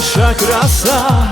Ваша краса,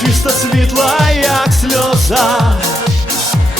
чиста світла, як сльоза,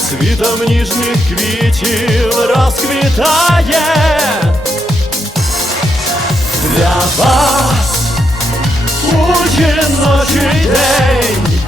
світом ніжних квітів розквітає. Для вас у жіночий день,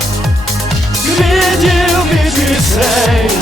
квітів і пісень,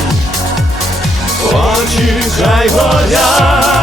очі хай горять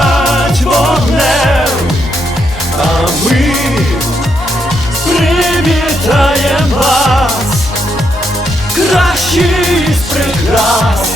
кращий з прикрас,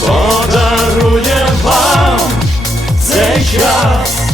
подарує вам цей час.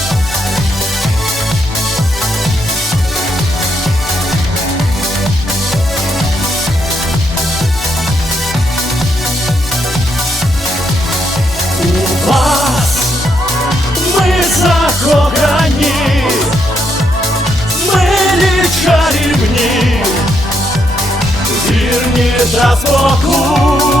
лише спокусливі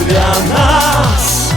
для нас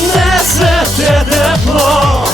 несете тепло,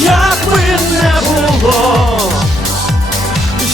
як би не було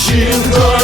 жінкою.